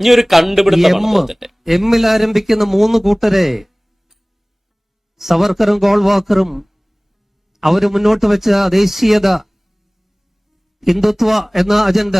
ഇനി ഒരു കണ്ടുപിടുത്തമാണ് എമ്മിൽ ആരംഭിക്കുന്ന മൂന്ന് കൂട്ടരെ സവർക്കറും ഗോൾവാക്കറും അവർ മുന്നോട്ട് വെച്ച ദേശീയത ഹിന്ദുത്വ എന്ന അജണ്ട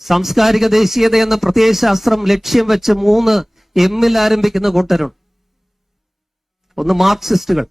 സാംസ്കാരിക ദേശീയത എന്ന പ്രത്യയശാസ്ത്രം ലക്ഷ്യം വെച്ച് മൂന്ന് എമ്മിൽ ആരംഭിക്കുന്ന കൂട്ടരുണ്ട്. ഒന്ന് മാർക്സിസ്റ്റുകൾ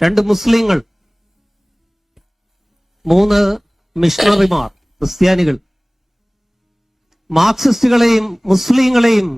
രണ്ട് മുസ്ലിങ്ങൾ മൂന്ന് മിഷണറിമാർ ക്രിസ്ത്യാനികൾ. മാർക്സിസ്റ്റുകളെയും മുസ്ലിങ്ങളെയും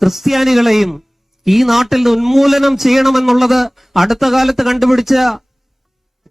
ക്രിസ്ത്യാനികളെയും ഈ നാട്ടിൽ ഉന്മൂലനം ചെയ്യണമെന്നുള്ളത് അടുത്ത കാലത്ത് കണ്ടുപിടിച്ച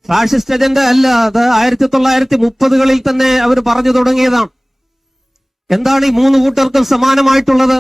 ഫാഷിസ്റ്റ് അജണ്ട അല്ല. അത് ആയിരത്തി തൊള്ളായിരത്തി മുപ്പതുകളിൽ തന്നെ അവർ പറഞ്ഞു തുടങ്ങിയതാണ്. എന്താണ് ഈ മൂന്ന് കൂട്ടർക്കും സമാനമായിട്ടുള്ളത്?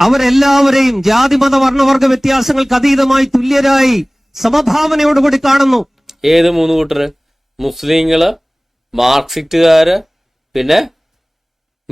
അവരെല്ലാവരെയും ജാതി മത വർണവർഗ വ്യത്യാസങ്ങൾക്ക് അതീതമായി തുല്യരായി സമഭാവനയോടുകൂടി കാണുന്നു. ഏത് മൂന്ന് കൂട്ടർ മുസ്ലിങ്ങൾ മാർക്സിസ്റ്റുകാര് പിന്നെ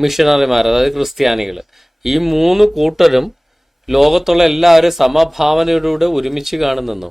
മിഷണറിമാർ അതായത് ക്രിസ്ത്യാനികൾ. ഈ മൂന്ന് കൂട്ടരും ലോകത്തുള്ള എല്ലാവരും സമഭാവനയോടുകൂടെ ഒരുമിച്ച് കാണുന്നു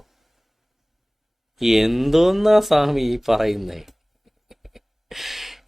എന്തോന്നാ സ്വാമി ഈ പറയുന്നേ?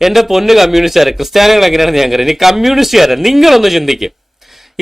എന്റെ പൊന്ന് കമ്മ്യൂണിസ്റ്റുകാരെ ക്രിസ്ത്യാനികൾ എങ്ങനെയാണ് ഞാൻ കരുതി കമ്മ്യൂണിസ്റ്റുകാരെ നിങ്ങളൊന്ന് ചിന്തിക്കും.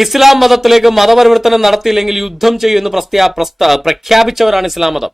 ഇസ്ലാം മതത്തിലേക്ക് മതപരിവർത്തനം നടത്തിയില്ലെങ്കിൽ യുദ്ധം ചെയ്യുമെന്ന് എന്ന് പ്രസ്ത പ്രഖ്യാപിച്ചവരാണ് ഇസ്ലാം മതം.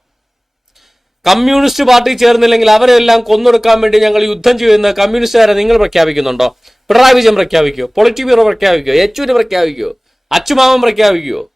കമ്മ്യൂണിസ്റ്റ് പാർട്ടി ചേർന്നില്ലെങ്കിൽ അവരെല്ലാം കൊന്നൊടുക്കാൻ വേണ്ടി ഞങ്ങൾ യുദ്ധം ചെയ്യുമെന്ന് കമ്മ്യൂണിസ്റ്റുകാരെ നിങ്ങൾ പ്രഖ്യാപിക്കുന്നുണ്ടോ? പിണറായി വിജയൻ പ്രഖ്യാപിക്കോ പൊളിറ്റി ബ്യൂറോ പ്രഖ്യാപിക്കോ യെച്ചൂര് പ്രഖ്യാപിക്കോ അച്ചുമാമൻ പ്രഖ്യാപിക്കോ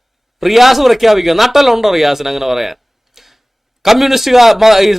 റിയാസ് പ്രഖ്യാപിക്കുക നട്ടലുണ്ടോ റിയാസിന് അങ്ങനെ പറയാൻ? കമ്മ്യൂണിസ്റ്റ്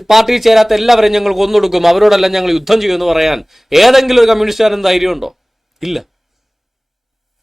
പാർട്ടിയിൽ ചേരാത്ത എല്ലാവരെയും ഞങ്ങൾ കൊന്നൊടുക്കും. അവരോടെല്ലാം ഞങ്ങൾ യുദ്ധം ചെയ്യുമെന്ന് പറയാൻ. ഏതെങ്കിലും ഒരു കമ്മ്യൂണിസ്റ്റുകാരൻ ധൈര്യമുണ്ടോ? ഇല്ല.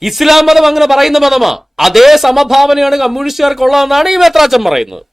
ഇസ്ലാം മതം അങ്ങനെ പറയുന്ന മതമാ. അതേ സമഭാവനയാണ് കമ്മ്യൂണിസ്റ്റുകാർക്കുള്ളതെന്നാണ് ഈ മേത്രാച്ചൻ പറയുന്നത്.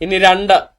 ഇനി രണ്ട്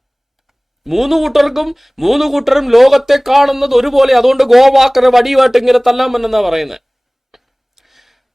മൂന്ന് കൂട്ടർക്കും മൂന്ന് കൂട്ടരും ലോകത്തെ കാണുന്നത് ഒരുപോലെ. അതുകൊണ്ട് ഗോവാക്കറെ വടിയുമായിട്ട് ഇങ്ങനെ തല്ലാൻ പറ്റുന്ന പറയുന്നത്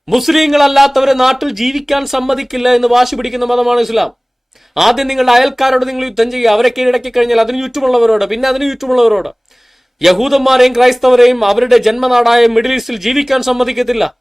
മുസ്ലിങ്ങളല്ലാത്തവരെ നാട്ടിൽ ജീവിക്കാൻ സമ്മതിക്കില്ല എന്ന് വാശി പിടിക്കുന്ന മതമാണ് ഇസ്ലാം. ആദ്യം നിങ്ങളുടെ അയൽക്കാരോട് നിങ്ങൾ യുദ്ധം ചെയ്യുക. അവരെ കീഴടക്കി കഴിഞ്ഞാൽ അതിന് ചുറ്റുമുള്ളവരോട് പിന്നെ അതിന് ചുറ്റുമുള്ളവരോട്. യഹൂദന്മാരെയും ക്രൈസ്തവരെയും അവരുടെ ജന്മനാടായ മിഡിൽ ഈസ്റ്റിൽ ജീവിക്കാൻ സമ്മതിക്കത്തില്ല.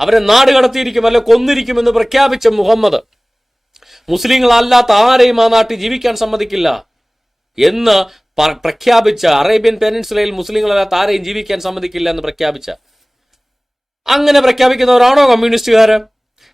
അവരെ നാട് കടത്തിയിരിക്കും അല്ലെ കൊന്നിരിക്കുമെന്ന് പ്രഖ്യാപിച്ച മുഹമ്മദ്. മുസ്ലിങ്ങളല്ലാത്ത ആരെയും ആ നാട്ടിൽ ജീവിക്കാൻ സമ്മതിക്കില്ല. എന്ന് പ്രഖ്യാപിച്ച അറേബ്യൻ പെനിൻസുലയിൽ മുസ്ലിങ്ങളല്ലാത്ത ആരെയും ജീവിക്കാൻ സമ്മതിക്കില്ല എന്ന് പ്രഖ്യാപിച്ച. അങ്ങനെ പ്രഖ്യാപിക്കുന്നവരാണോ കമ്മ്യൂണിസ്റ്റുകാർ?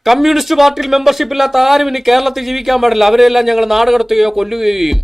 കമ്മ്യൂണിസ്റ്റ് പാർട്ടിയിൽ മെമ്പർഷിപ്പ് ഇല്ലാത്ത ആരും ഇനി കേരളത്തിൽ ജീവിക്കാൻ പാടില്ല. അവരെല്ലാം ഞങ്ങൾ നാട് കടത്തുകയോ കൊല്ലുകയോ ചെയ്യും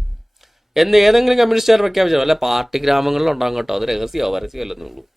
എന്ന് ഏതെങ്കിലും കമ്മ്യൂണിസ്റ്റുകാർ പ്രഖ്യാപിച്ചോ അല്ല പാർട്ടി ഗ്രാമങ്ങളിലുണ്ടാകും കേട്ടോ. അത് രഹസ്യമോ പരസ്യമല്ലെന്നേ ഉള്ളൂ.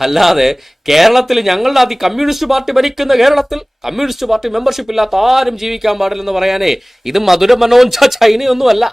അല്ലാതെ കേരളത്തിൽ ഞങ്ങളുടെ അതി കമ്മ്യൂണിസ്റ്റ് പാർട്ടി ഭരിക്കുന്ന കേരളത്തിൽ കമ്മ്യൂണിസ്റ്റ് പാർട്ടി മെമ്പർഷിപ്പ് ഇല്ലാത്ത ആരും ജീവിക്കാൻ പാടില്ലെന്ന് പറയാനേ ഇത് മധുര മനോജ ചൈനയൊന്നുമല്ല.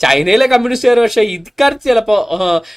ചൈനയിലെ കമ്മ്യൂണിസ്റ്റുകാർ പക്ഷേ ഇക്കാര്യത്തിൽ ചിലപ്പോൾ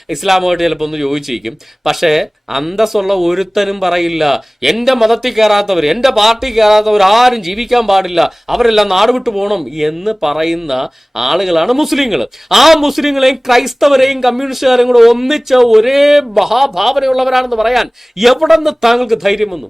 ഇസ്ലാമായിട്ട് ചിലപ്പോൾ ഒന്ന് ചോദിച്ചിരിക്കും പക്ഷേ അന്തസ്സുള്ള ഒരുത്തനും പറയില്ല. എന്റെ മതത്തിൽ കയറാത്തവർ എന്റെ പാർട്ടി കയറാത്തവർ ആരും ജീവിക്കാൻ പാടില്ല. അവരെല്ലാം നാട് വിട്ടു പോകണം എന്ന് പറയുന്ന ആളുകളാണ് മുസ്ലിങ്ങൾ. ആ മുസ്ലിങ്ങളെയും ക്രൈസ്തവരെയും കമ്മ്യൂണിസ്റ്റുകാരെയും കൂടെ ഒന്നിച്ച് ഒരേ മഹാഭാവനയുള്ളവരാണെന്ന് പറയാൻ എവിടെ നിന്ന് താങ്കൾക്ക് ധൈര്യം വന്നു?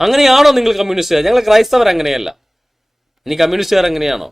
അങ്ങനെയാണോ നിങ്ങൾ കമ്മ്യൂണിസ്റ്റുകാർ? ഞങ്ങൾ ക്രൈസ്തവർ അങ്ങനെയല്ല. ഇനി കമ്മ്യൂണിസ്റ്റുകാർ അങ്ങനെയാണോ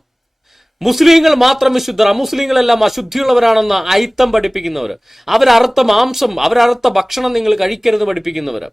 മുസ്ലിങ്ങൾ മാത്രം വിശുദ്ധർ അമുസ്ലിങ്ങളെല്ലാം അശുദ്ധിയുള്ളവരാണെന്ന് അയിത്തം പഠിപ്പിക്കുന്നവർ അവരറുത്ത മാംസം അവരറുത്ത ഭക്ഷണം നിങ്ങൾ കഴിക്കരുത് പഠിപ്പിക്കുന്നവർ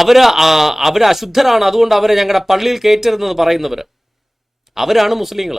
അവർ അവർ അശുദ്ധരാണ് അതുകൊണ്ട് അവരെ ഞങ്ങളുടെ പള്ളിയിൽ കയറ്റരുതെന്ന് പറയുന്നവർ അവരാണ് മുസ്ലിങ്ങൾ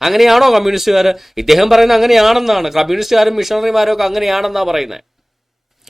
അങ്ങനെയാണോ കമ്മ്യൂണിസ്റ്റുകാർ ഇദ്ദേഹം പറയുന്നത് അങ്ങനെയാണെന്നാണ്. കമ്മ്യൂണിസ്റ്റുകാരും മിഷണറിമാരും ഒക്കെ അങ്ങനെയാണെന്നാണ് പറയുന്നത്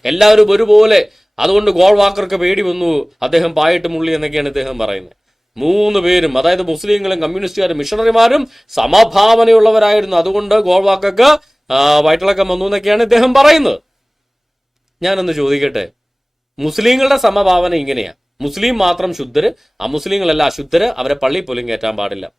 എല്ലാവരും ഒരുപോലെ. അതുകൊണ്ട് ഗോൾ വാക്കർക്ക് പേടി വന്നു. അദ്ദേഹം പായിട്ട് മുള്ളി എന്നൊക്കെയാണ് ഇദ്ദേഹം പറയുന്നത്. മൂന്ന് പേരും അതായത് മുസ്ലിങ്ങളും കമ്മ്യൂണിസ്റ്റുകാരും മിഷണറിമാരും സമഭാവനയുള്ളവരായിരുന്നു. അതുകൊണ്ട് ഗോൾ വാക്കർക്ക് ആ, വയറ്റിളക്കം വന്നു എന്നൊക്കെയാണ് ഇദ്ദേഹം പറയുന്നത്. ഞാനൊന്ന് ചോദിക്കട്ടെ. മുസ്ലിങ്ങളുടെ സമഭാവന ഇങ്ങനെയാ. മുസ്ലിം മാത്രം ശുദ്ധര് അമുസ്ലിങ്ങളല്ല അശുദ്ധര് അവരെ പള്ളി പോലും കയറ്റാൻ പാടില്ല.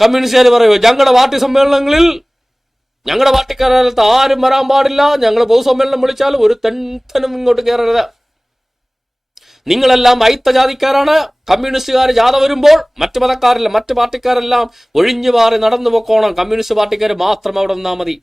കമ്മ്യൂണിസ്റ്റുകാർ പറയുമോ ഞങ്ങളുടെ പാർട്ടി സമ്മേളനങ്ങളിൽ ഞങ്ങളുടെ പാർട്ടിക്കാരത്ത് ആരും വരാൻ പാടില്ല. ഞങ്ങൾ പൊതുസമ്മേളനം വിളിച്ചാൽ ഒരു തെൻതനും ഇങ്ങോട്ട് കയറരുത് നിങ്ങളെല്ലാം അയിത്തജാതിക്കാരാണ് കമ്മ്യൂണിസ്റ്റുകാർ ജാഥ വരുമ്പോൾ മറ്റു മതക്കാരില്ല മറ്റു പാർട്ടിക്കാരെല്ലാം ഒഴിഞ്ഞു മാറി നടന്നു പൊക്കോണം. കമ്മ്യൂണിസ്റ്റ് പാർട്ടിക്കാർ മാത്രം അവിടെ നിന്നാൽ മതി.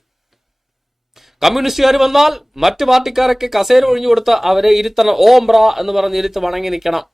കമ്മ്യൂണിസ്റ്റുകാർ വന്നാൽ മറ്റു പാർട്ടിക്കാരൊക്കെ കസേര ഒഴിഞ്ഞു കൊടുത്ത് അവരെ ഇരുത്തണം. ഓം ബ്ര എന്ന് പറഞ്ഞ് ഇരുത്ത് വണങ്ങി നിൽക്കണം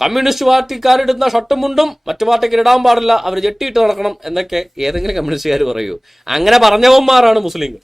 കമ്മ്യൂണിസ്റ്റ് പാർട്ടിക്കാരിടുന്ന ഷർട്ടും മുണ്ടും മറ്റു പാർട്ടിക്കാർ ഇടാൻ പാടില്ല അവർ ജെട്ടിയിട്ട് നടക്കണം എന്നൊക്കെ ഏതെങ്കിലും കമ്മ്യൂണിസ്റ്റുകാർ പറയൂ. അങ്ങനെ പറഞ്ഞവന്മാരാണ് മുസ്ലിങ്ങൾ.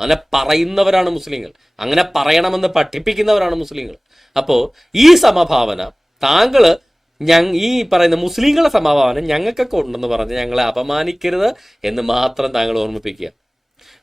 അങ്ങനെ പറയുന്നവരാണ് മുസ്ലിങ്ങൾ. അങ്ങനെ പറയണമെന്ന് പഠിപ്പിക്കുന്നവരാണ് മുസ്ലിങ്ങൾ. അപ്പോൾ ഈ സമഭാവന താങ്കൾ ഞങ്ങ ഈ പറയുന്ന മുസ്ലിങ്ങളുടെ സമഭാവന ഞങ്ങൾക്കൊക്കെ ഉണ്ടെന്ന് പറഞ്ഞ് ഞങ്ങളെ അപമാനിക്കരുത് എന്ന് മാത്രം താങ്കൾ ഓർമ്മിപ്പിക്കുക.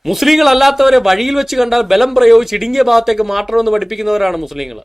മുസ്ലിങ്ങളല്ലാത്തവരെ വഴിയിൽ വെച്ച് കണ്ടാൽ ബലം പ്രയോഗിച്ച് ഇടുങ്ങിയ ഭാഗത്തേക്ക് മാറ്റണമെന്ന് പഠിപ്പിക്കുന്നവരാണ് മുസ്ലിങ്ങൾ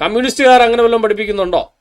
കമ്മ്യൂണിസ്റ്റുകാർ അങ്ങനെ വല്ലതും പഠിപ്പിക്കുന്നുണ്ടോ?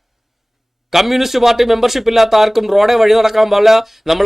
കമ്മ്യൂണിസ്റ്റ് പാർട്ടി മെമ്പർഷിപ്പ് ഇല്ലാത്ത ആർക്കും റോഡേ വഴി നടക്കാൻ പാടില്ല. നമ്മൾ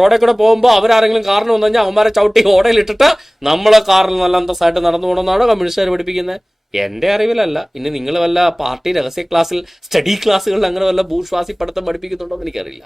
റോഡിൽ കൂടെ പോകുമ്പോൾ അവരാരെങ്കിലും കാരണം വന്നു കഴിഞ്ഞാൽ അവന്മാരെ ചവിട്ടി ഓടയിൽ ഇട്ടിട്ട് നമ്മൾ കാറിൽ നല്ല അന്തസ്സായിട്ട് നടന്നു പോകണമെന്നാണ് കമ്മ്യൂണിസ്റ്റുകാർ പഠിപ്പിക്കുന്നത് എന്റെ അറിവിലല്ല. ഇനി നിങ്ങൾ വല്ല പാർട്ടി രഹസ്യ ക്ലാസ്സിൽ സ്റ്റഡി ക്ലാസ്സുകളിൽ അങ്ങനെ വല്ല ഭൂശ്വാസി പഠിത്തം പഠിപ്പിക്കുന്നുണ്ടോ എന്ന് എനിക്കറിയില്ല.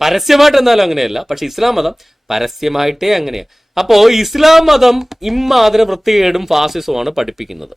പരസ്യമായിട്ട് എന്തായാലും അങ്ങനെയല്ല. പക്ഷെ ഇസ്ലാം മതം പരസ്യമായിട്ടേ അങ്ങനെയാണ് അപ്പോൾ ഇസ്ലാം മതം ഇമ്മാതിരി വൃത്തികേടും ഫാസിസവുമാണ് പഠിപ്പിക്കുന്നത്.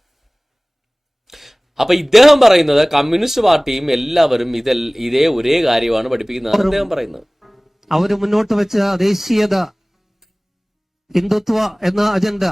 അപ്പൊ ഇദ്ദേഹം പറയുന്നത് കമ്മ്യൂണിസ്റ്റ് പാർട്ടിയും എല്ലാവരും ഇതെ ഇതേ ഒരേ കാര്യമാണ് പഠിപ്പിക്കുന്നത്. അദ്ദേഹം പറയുന്നത്. അവർ മുന്നോട്ട് വെച്ച ദേശീയത ഹിന്ദുത്വ എന്ന അജണ്ട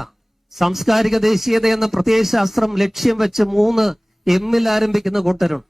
സാംസ്കാരിക ദേശീയത എന്ന പ്രത്യയശാസ്ത്രം ലക്ഷ്യം വെച്ച് മൂന്ന് എമ്മിൽ ആരംഭിക്കുന്ന കൂട്ടരുണ്ട്.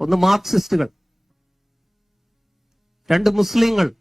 ഒന്ന് മാർക്സിസ്റ്റുകൾ രണ്ട് മുസ്ലിങ്ങൾ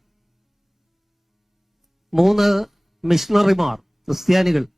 മൂന്ന് മിഷണറിമാർ ക്രിസ്ത്യാനികൾ.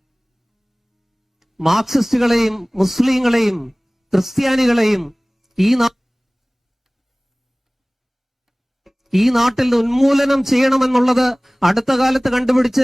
മാർക്സിസ്റ്റുകളെയും മുസ്ലിങ്ങളെയും ക്രിസ്ത്യാനികളെയും ഈ ഈ നാട്ടിൽ ഉന്മൂലനം ചെയ്യണമെന്നുള്ളത് അടുത്ത കാലത്ത് കണ്ടുപിടിച്ച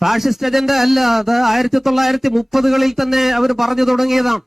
ഫാഷിസ്റ്റ് അജണ്ട അല്ല. അത് ആയിരത്തി തൊള്ളായിരത്തി മുപ്പതുകളിൽ തന്നെ അവർ പറഞ്ഞു തുടങ്ങിയതാണ്.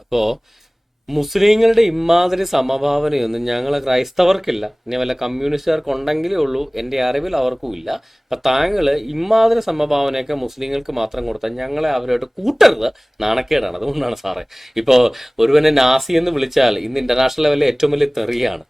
അപ്പോ മുസ്ലിങ്ങളുടെ ഇമാതിരി സമഭാവനയൊന്നും ഞങ്ങൾ ക്രൈസ്തവർക്കില്ല. ഇനി വല്ല കമ്മ്യൂണിസ്റ്റുകാർക്ക് ഉണ്ടെങ്കിലേ ഉള്ളൂ. എന്റെ അറിവിൽ അവർക്കും ഇല്ല. അപ്പൊ താങ്കൾ ഇമാതിരി സമഭാവനയൊക്കെ മുസ്ലിങ്ങൾക്ക് മാത്രം കൊടുത്താൽ ഞങ്ങളെ അവരോട് കൂട്ടരുത്. നാണക്കേടാണ്. അതുകൊണ്ടാണ് സാറേ. ഇപ്പോൾ ഒരുവനെ നാസി എന്ന് വിളിച്ചാൽ ഇന്ന് ഇന്റർനാഷണൽ ലെവലിൽ ഏറ്റവും വലിയ തെറിയാണ്.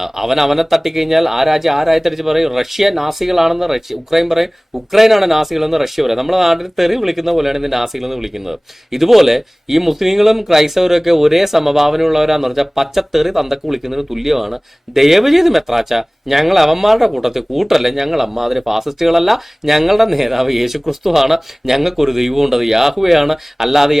അവൻ അവനെ തട്ടിക്കഴിഞ്ഞാൽ ആ രാജ്യം ആ രാജ്യത്തടിച്ച് പറയും? റഷ്യ നാസികളാണെന്ന് റഷ്യ ഉക്രൈൻ പറയും. ഉക്രൈനാണ് നാസികളെന്ന് റഷ്യ പറയും. നമ്മുടെ നാട്ടിൽ തെറി വിളിക്കുന്ന പോലെയാണ് ഇത് നാസികളെന്ന് വിളിക്കുന്നത്. ഇതുപോലെ ഈ മുസ്ലിങ്ങളും ക്രൈസ്തവരും ഒക്കെ ഒരേ സമഭാവനയുള്ളവരാന്ന് പറഞ്ഞാൽ പച്ചത്തെറി തന്തക്ക് വിളിക്കുന്നതിന് തുല്യമാണ്. ദയവ് ചെയ്ത് മെത്രാച്ച ഞങ്ങൾ അവന്മാരുടെ കൂട്ടത്തിൽ കൂട്ടല്ല ഞങ്ങൾ അമ്മാതിരി ഫാസിസ്റ്റുകളല്ല ഞങ്ങളുടെ നേതാവ് യേശു യേശുക്രിസ്തുവാണ് ഞങ്ങൾക്കൊരു ദൈവമുണ്ട് അത് യാഹുവയാണ്. അല്ലാതെ ഈ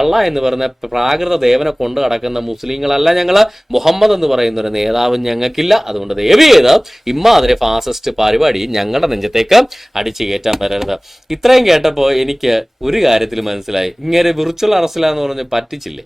അള്ള എന്ന് പറയുന്ന പ്രാകൃത ദേവനെ കൊണ്ട് നടക്കുന്ന മുസ്ലിങ്ങളല്ല ഞങ്ങൾ മുഹമ്മദ് എന്ന് പറയുന്ന ഒരു നേതാവ് ഞങ്ങൾക്കില്ല. അതുകൊണ്ട് ദയവ് ചെയ്ത് ഇമ്മാതിരി ഫാസിസ്റ്റ് പരിപാടി ഞങ്ങളുടെ നെഞ്ചത്തേക്ക് അടിച്ചു കയറ്റാൻ വരരുത്. ഇത്രയും കേട്ടപ്പോൾ എനിക്ക് ഒരു കാര്യത്തിൽ മനസ്സിലായി. ഇങ്ങനെ വിർച്വൽ അറസ്റ്റിലാന്ന് പറഞ്ഞ് പറ്റിച്ചില്ലേ?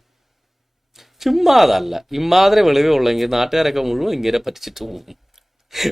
ചുമ്മാതല്ല. ഇമ്മാതിരി വെളിവുള്ളെങ്കിൽ നാട്ടുകാരൊക്കെ മുഴുവൻ ഇങ്ങനെ പറ്റിച്ചിട്ട് പോകും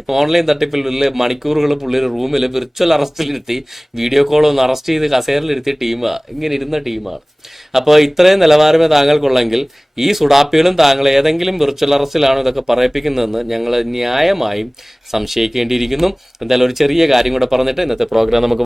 ഓൺലൈൻ തട്ടിപ്പിൽ വലിയ മണിക്കൂറുകൾ പുള്ളിയുടെ റൂമിൽ വിർച്വൽ അറസ്റ്റിലിരുത്തി വീഡിയോ കോൾ ഒന്ന് അറസ്റ്റ് ചെയ്ത് കസേരയിലിരുത്തിയ ടീമാണ് ഇങ്ങനെ ഇരുന്ന ടീമാണ് അപ്പോൾ ഇത്രയും നിലവാരമേ താങ്കൾക്കുള്ളെങ്കിൽ ഈ സുഡാപ്പികളും താങ്കൾ ഏതെങ്കിലും വിർച്വൽ അറസ്റ്റിലാണോ ഇതൊക്കെ പറയിപ്പിക്കുന്നതെന്ന് ഞങ്ങൾ ന്യായമായും സംശയിക്കേണ്ടിയിരിക്കുന്നു. എന്തായാലും ഒരു ചെറിയ കാര്യം കൂടെ പറഞ്ഞിട്ട് ഇന്നത്തെ പ്രോഗ്രാം നമുക്ക്